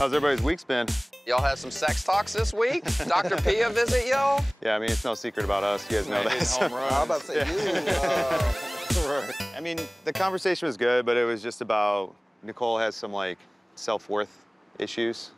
How's everybody's week's been? Y'all have some sex talks this week? Dr. Pia visit y'all? Yeah, I mean, it's no secret about us. You guys know that. Home runs. I was about to say, you, uh, I mean, the conversation was good, but it was just about Nicole has some like self-worth issues.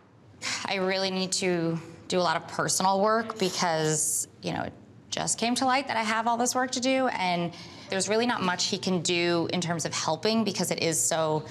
I really need to do a lot of personal work because, you know, it just came to light that I have all this work to do and there's really not much he can do in terms of helping because it is so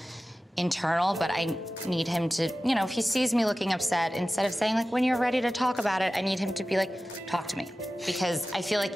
internal, but I need him to, you know, if he sees me looking upset, instead of saying like, when you're ready to talk about it, I need him to be like, talk to me. Because I feel like,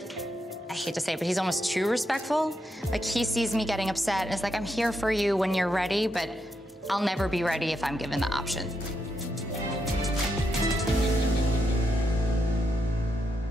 I hate to say it, but he's almost too respectful. Like he sees me getting upset and it's like, I'm here for you when you're ready, but I'll never be ready if I'm given the option.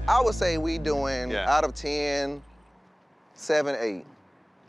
I would say we doing Yeah. out of 10, seven, eight.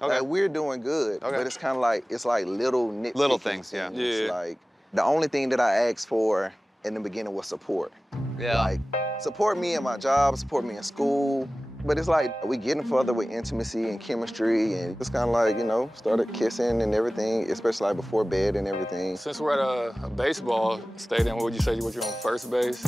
Okay. Like, we're doing good, Okay. but it's kind of like, it's like little nitpicky Little things, yeah. Yeah. Like, the only thing that I asked for in the beginning was support. Yeah. Like, support me in my job, support me in school. But it's like, we getting further with intimacy and chemistry, and it's kind of like, you know, started kissing and everything, especially like before bed and everything. Since we're at a, a baseball stadium, what would you say? you were on first base?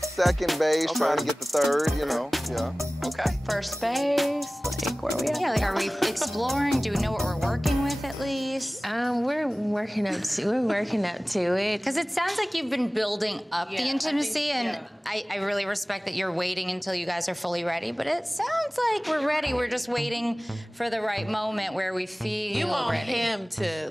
Second base, trying to get the third, you know, yeah. Okay. First base, like where are we at? Yeah, like are we exploring? Do we know what we're working at least? Um, we're working up to we're working up to it. Because it sounds like you've been building up Yeah, the I intimacy, think- and yeah. I, I really respect that you're waiting until you guys are fully ready. But it sounds like we're ready. We're just waiting for the right moment where we feel You want ready. him to,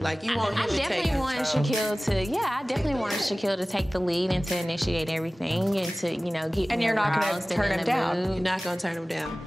like, you want I, him I to take definitely want control. Shaquille to, yeah, I definitely want Shaquille to take the lead and to initiate everything and to, you know, get And me you're not gonna aroused and turn him down. mood. You're not gonna turn him down.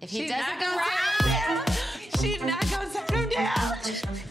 If he She's doesn't not gonna cry, turn him down. She's not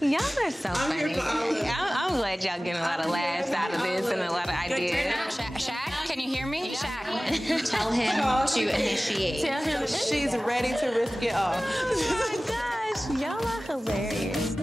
Y'all are so here funny. for all of. I'm, I'm glad y'all getting a lot of laughs out of this and a lot of ideas. Sha- Shaq, can you hear me? Shaq, tell him to initiate. Tell him She's ready to risk it all. Oh my gosh, y'all are hilarious.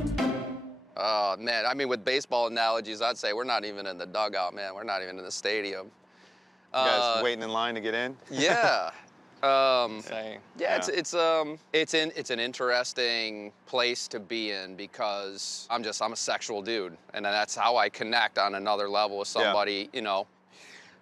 Oh, man. I mean, with baseball analogies, I'd say we're not even in the dugout, man. We're not even in the stadium. You guys Uh, waiting in line to get in? Yeah. Um, Same. yeah, it's it's um it's in it's an interesting place to be in because I'm just I'm a sexual dude and that's how I connect on another level with Yeah. somebody, you know.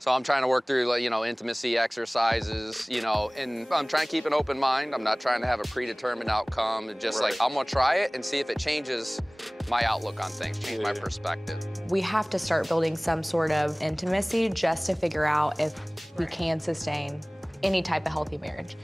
So I'm trying to work through like, you know, intimacy exercises, you know, and I'm trying to keep an open mind. I'm not trying to have a predetermined outcome. It's just like I'm gonna try it and see if it changes my outlook on things, change my Yeah. perspective. we have to start building some sort of intimacy just to figure out if we can sustain any type of healthy marriage.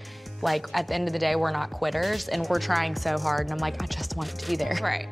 Like at the end of the day, we're not quitters and we're trying so hard. And I'm like, I just want it to be there. Right.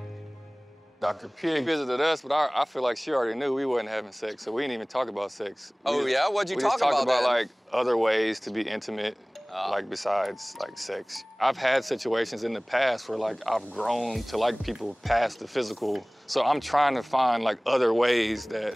Dr. Pia visited us, but I, I feel like she already knew we wasn't having sex, so we didn't even talk about sex. Oh, just- yeah? What'd you talk about? we talk just talked about about then? like other ways to be intimate, Ah. like besides like sex. I've had situations in the past where like I've grown to like people past the physical, so I'm trying to find like other ways that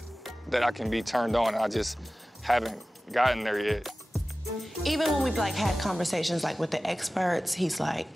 that I can be turned on. And I just haven't gotten there yet. Even when we've like had conversations like with the experts, he's like,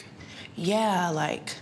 yeah, like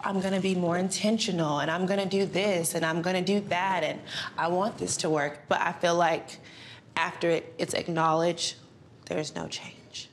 I'm gonna be more intentional and I'm gonna do this and I'm gonna do that and I want this to work. But I feel like after it, it's acknowledged, there's no change.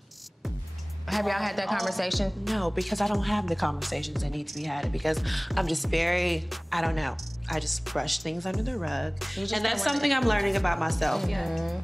Have y'all had that oh, conversation? No, because I don't have the conversations that need to be had because I'm just very, I don't know. I just brush things under the rug. And that's something I'm learning about myself mm-hmm.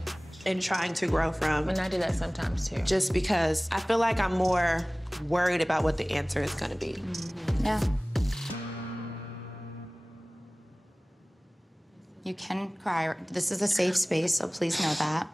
And trying to grow from. And I do that sometimes too. just because I feel like I'm more worried about what the answer is gonna be. Mm-hmm. Yeah. You can cry. This is a safe space, so please know that.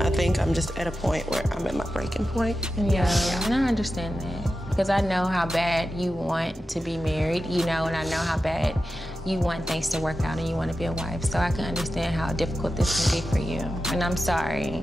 I think I'm just at a point where I'm at my breaking point. Yeah, and I understand that because I know how bad you want to be married, you know, and I know how bad you want things to work out and you want to be a wife. So I can understand how difficult this can be for you, and I'm sorry.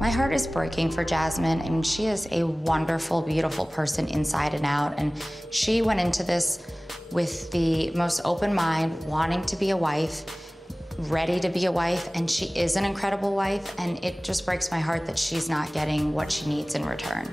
My heart is breaking for Jasmine. I mean, she is a wonderful, beautiful person inside and out. And she went into this with the most open mind, wanting to be a wife, ready to be a wife. And she is an incredible wife. And it just breaks my heart that she's not getting what she needs in return.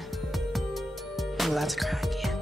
I'm about to cry again.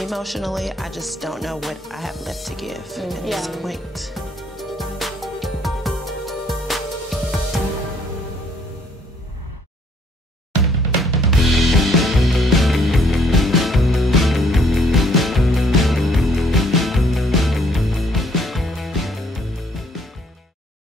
Emotionally. I just don't know what I have left to give at this point.